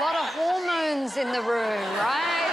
legends in the room, right?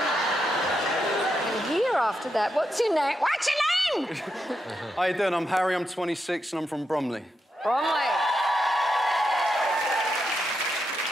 and here after that, what's your name? What's your name? How you doing? I'm Harry, I'm 26 and I'm from Bromley. Bromley.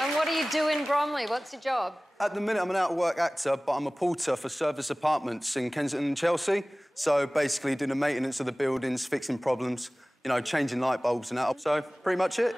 And what do you do in Bromley? What's your job? At the minute, I'm an out-of-work actor, but I'm a porter for service apartments in Kensington and Chelsea. So basically doing the maintenance of the buildings, fixing problems, you know, changing light bulbs and that. So pretty much it.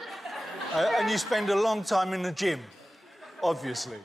Uh, and you spend a long time in the gym, obviously.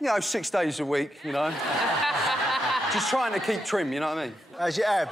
You know, six days a week, you know. Just trying to keep trim, you know what I mean? How's your abs?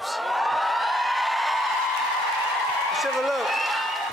Let's have a look.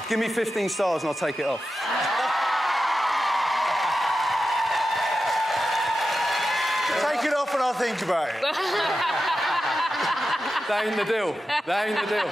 Give me 15 stars and I'll take it off. Take it off and I'll think about it. That ain't the deal. That ain't the deal.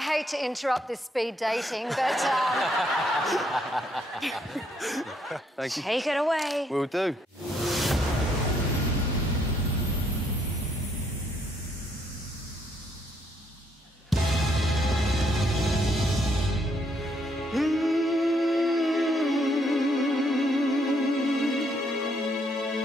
I hate to interrupt this speed dating, but. Um... Thank you. Take it away. We'll do.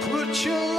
Put your